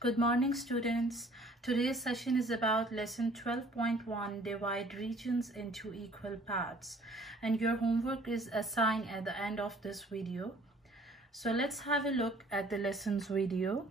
Good morning students. Today's session is about lesson 12.1 divide regions into equal parts and your homework is assigned at the end of this video. So let's have a look at the lessons video.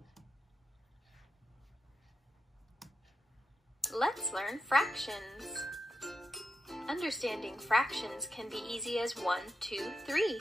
Let's learn fractions. Understanding fractions can be easy as 1, 2, 3.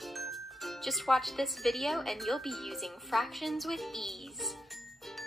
Just watch this video and you'll be using fractions with ease.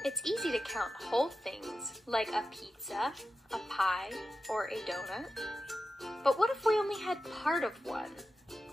It's easy to count whole things, like a pizza, a pie, or a donut. But what if we only had part of one?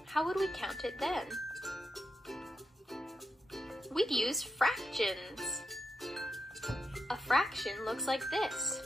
How would we count it then? We'd use fractions. A fraction looks like this.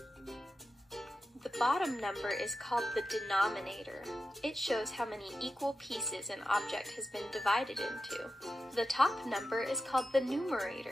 The bottom number is called the denominator. It shows how many equal pieces an object has been divided into. The top number is called the numerator.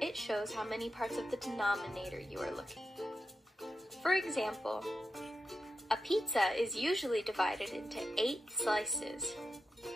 It shows how many parts of the denominator you are looking at. For example, a pizza is usually divided into eight slices.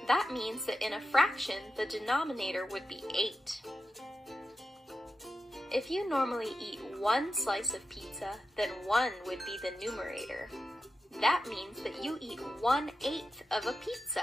That means that in a fraction, the denominator would be 8. If you normally eat one slice of pizza, then 1 would be the numerator. That means that you eat one eighth of a pizza.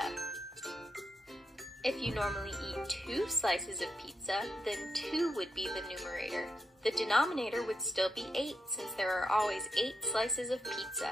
If you normally eat two slices of pizza, then 2 would be the numerator. The denominator would still be 8 since there are always 8 slices of pizza.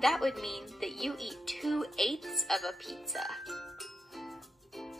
That would mean that you eat 2 eighths of a pizza.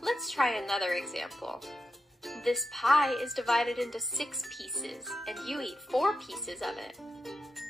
Let's try another example. This pie is divided into 6 pieces, and you eat 4 pieces of it.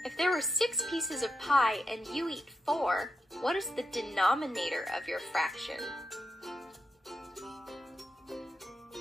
If there were 6 pieces of pie and you eat 4, what is the denominator of your fraction?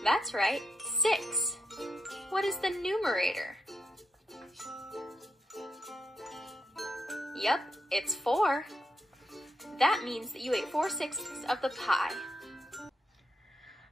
That's right, 6. What is the numerator? Yep, it's 4. That means that you ate 4 sixths of the pie.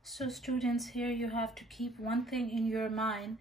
So students, here you have to keep one thing in your mind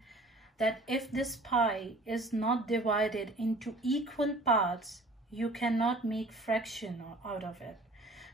that if this pie is not divided into equal parts, you cannot make fraction out of it.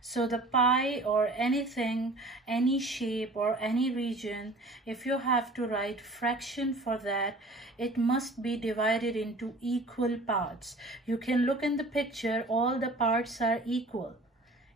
So the pie or anything, any shape or any region, if you have to write fraction for that, it must be divided into equal parts. You can look in the picture, all the parts are equal.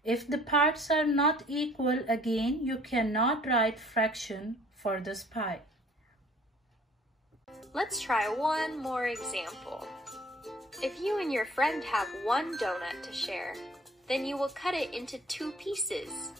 If the parts are not equal, again, you cannot write fraction for this pie. Let's try one more example. If you and your friend have one donut to share, then you will cut it into two pieces.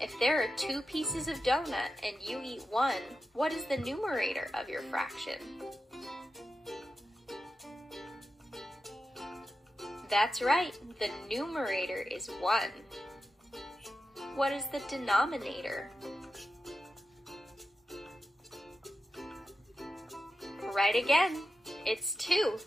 If there are two pieces of donut and you eat one, what is the numerator of your fraction? That's right, the numerator is 1. What is the denominator? Right again, it's 2.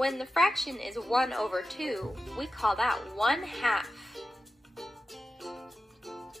When the fraction is 1 over 2, we call that 1 half.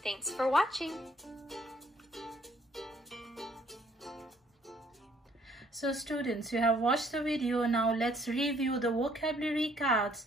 Thanks for watching. So students, you have watched the video. Now let's review the vocabulary cards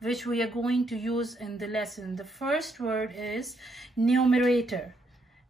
which we are going to use in the lesson. The first word is numerator.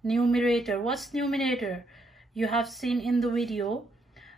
Numerator. What's numerator? You have seen in the video.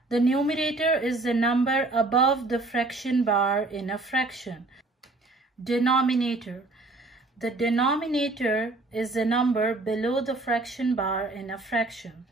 The numerator is the number above the fraction bar in a fraction. Denominator. The denominator is the number below the fraction bar in a fraction.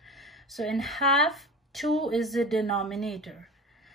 So in half, 2 is the denominator.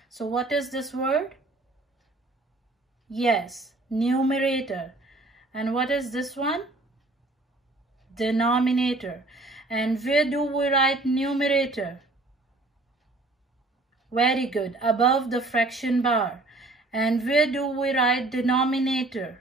So what is this word? Yes, numerator. And what is this one? Denominator. And where do we write numerator? Very good. Above the fraction bar. And where do we write denominator?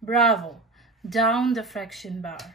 Bravo. Down the fraction bar.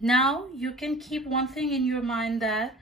Now you can keep one thing in your mind that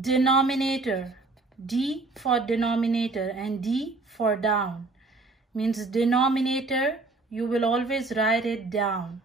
denominator, D for denominator and D for down means denominator you will always write it down.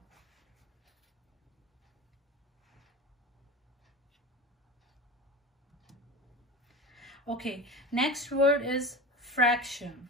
Okay, next word is fraction.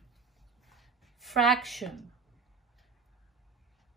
Fraction.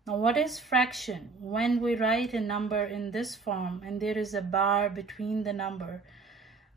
Now, what is fraction? When we write a number in this form and there is a bar between the number,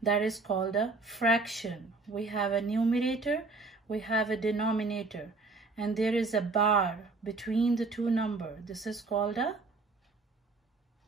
that is called a fraction. We have a numerator, we have a denominator, and there is a bar between the two numbers. This is called a,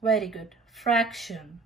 very good, fraction.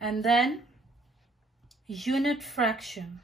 And then unit fraction,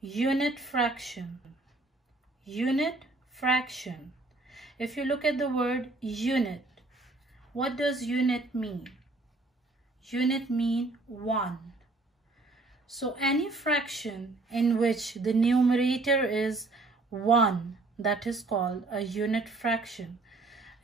unit fraction, unit fraction. If you look at the word unit, what does unit mean? Unit mean one. So any fraction in which the numerator is 1 that is called a unit fraction.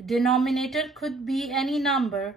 Denominator could be any number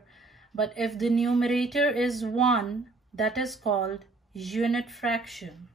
but if the numerator is 1 that is called unit fraction.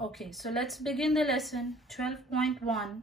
Okay, so let's begin the lesson 12.1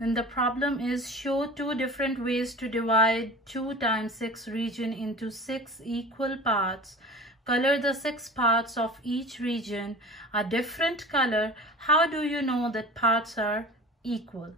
and the problem is show two different ways to divide 2 times 6 region into 6 equal parts. Color the 6 parts of each region a different color. How do you know that parts are equal?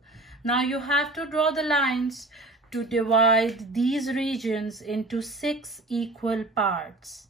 Now you have to draw the lines to divide these regions into 6 equal parts.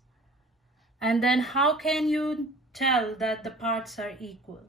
And then how can you tell that the parts are equal?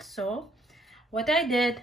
So what I did,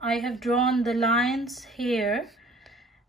I have drawn the lines here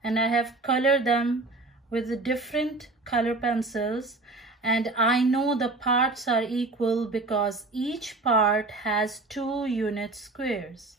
and I have colored them with the different color pencils and I know the parts are equal because each part has two unit squares.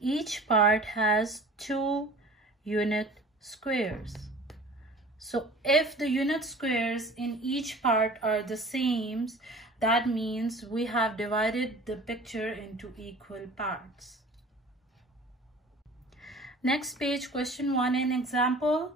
Each part has two unit squares. So if the unit squares in each part are the same, that means we have divided the picture into equal parts. Next page, question 1 in example.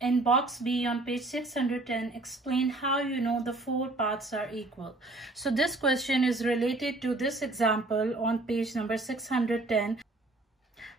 In box B on page 610, explain how you know the four parts are equal. So this question is related to this example on page number 610.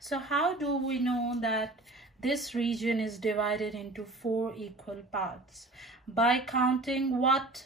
So how do we know that this region is divided into four equal parts? By counting what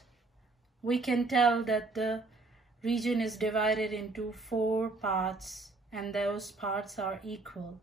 we can tell that the region is divided into four parts and those parts are equal.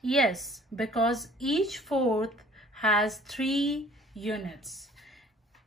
Yes, because each fourth has three units.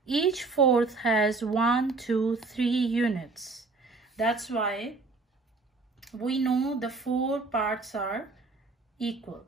Each fourth has one, two, three units. That's why we know the four parts are equal.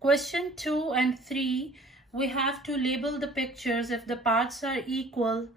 Question 2 and 3 we have to label the pictures if the parts are equal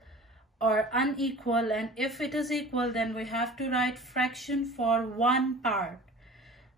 or unequal and if it is equal then we have to write fraction for one part.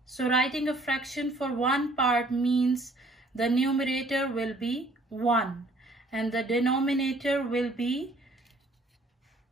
So writing a fraction for one part means the numerator will be 1 and the denominator will be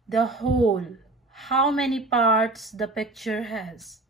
the whole. How many parts the picture has.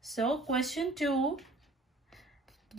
So question 2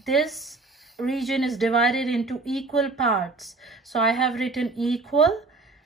this region is divided into equal parts. So I have written equal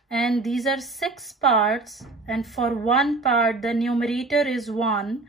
and these are six parts and for one part the numerator is 1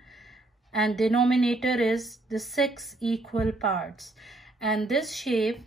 and denominator is the six equal parts and this shape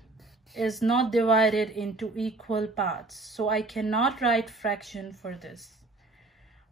is not divided into equal parts so I cannot write fraction for this.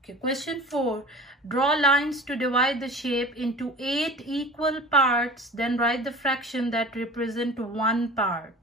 Okay, question 4. Draw lines to divide the shape into 8 equal parts, then write the fraction that represent one part.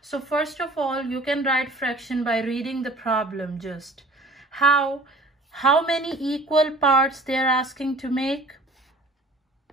So first of all, you can write fraction by reading the problem just. How, how many equal parts they are asking to make?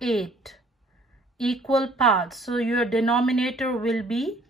8 equal parts. So your denominator will be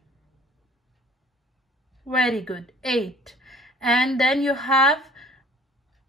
very good 8 and then you have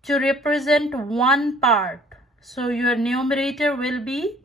to represent one part. So your numerator will be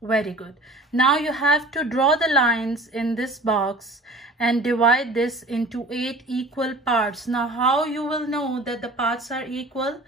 very good. Now you have to draw the lines in this box and divide this into eight equal parts. Now how you will know that the parts are equal?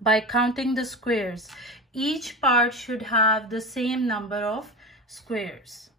By counting the squares. Each part should have the same number of squares.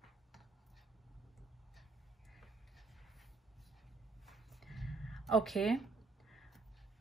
Okay.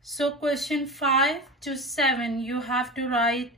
So question 5 to 7, you have to write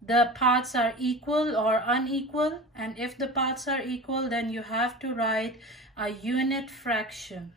the parts are equal or unequal. And if the parts are equal then you have to write a unit fraction.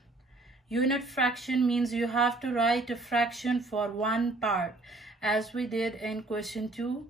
Unit fraction means you have to write a fraction for one part as we did in question 2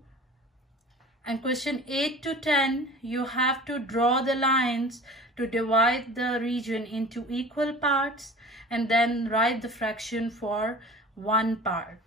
and question 8 to 10 you have to draw the lines to divide the region into equal parts and then write the fraction for one part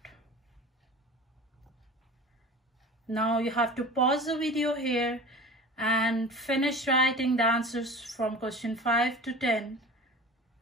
now you have to pause the video here and finish writing the answers from question 5 to 10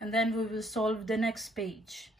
and then we will solve the next page.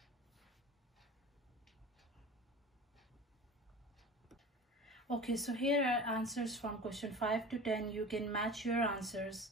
Okay, so here are answers from question 5 to 10. You can match your answers.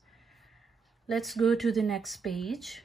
Let's go to the next page.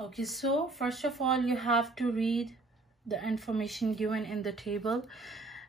Okay, so first of all, you have to read the information given in the table.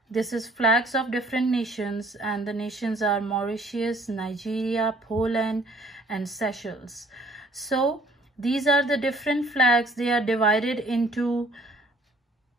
This is flags of different nations and the nations are Mauritius, Nigeria, Poland and Seychelles. So these are the different flags. They are divided into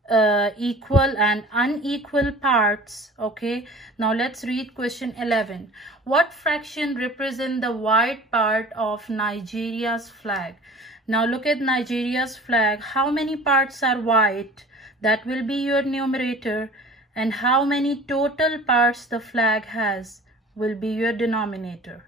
uh, equal and unequal parts. Okay. Now let's read question 11. What fraction represent the white part of Nigeria's flag? Now look at Nigeria's flag. How many parts are white? That will be your numerator and how many total parts the flag has will be your denominator.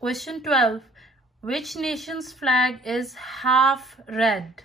Question 12. Which nation's flag is half red?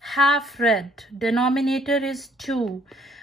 Half red. Denominator is 2.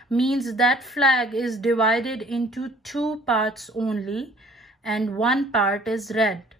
Means that flag is divided into two parts only and one part is red.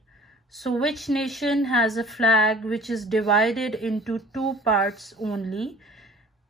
So which nation has a flag which is divided into two parts only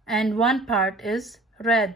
and one part is red.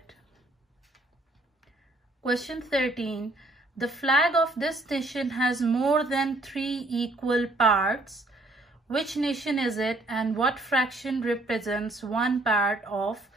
Question 13. The flag of this nation has more than three equal parts. Which nation is it and what fraction represents one part of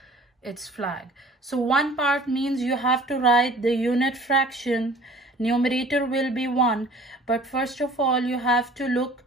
its flag? So one part means you have to write the unit fraction. Numerator will be 1. But first of all, you have to look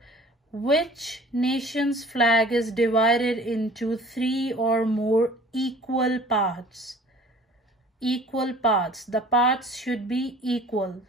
which nation's flag is divided into three or more equal parts. Equal parts. The parts should be equal.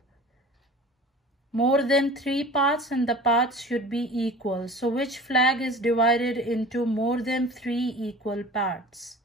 More than three parts and the parts should be equal. So which flag is divided into more than three equal parts?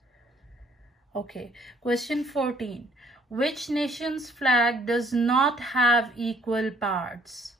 Okay. Question 14. Which nation's flag does not have equal parts?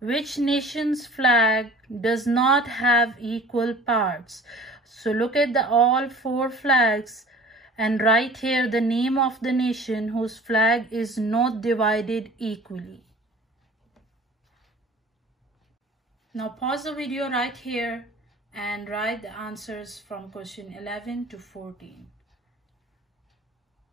Which nation's flag does not have equal parts? So look at the all four flags and write here the name of the nation whose flag is not divided equally. Now pause the video right here and write the answers from question 11 to 14.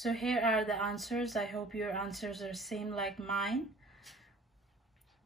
So here are the answers. I hope your answers are same like mine.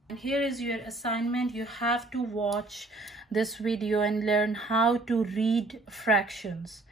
And here is your assignment. You have to watch this video and learn how to read fractions.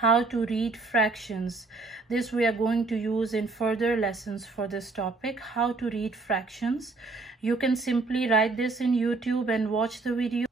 How to read fractions. This we are going to use in further lessons for this topic. How to read fractions. You can simply write this in YouTube and watch the video.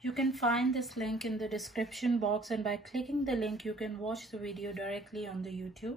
You can find this link in the description box and by clicking the link you can watch the video directly on the YouTube.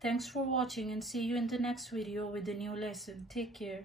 Thanks for watching and see you in the next video with a new lesson. Take care.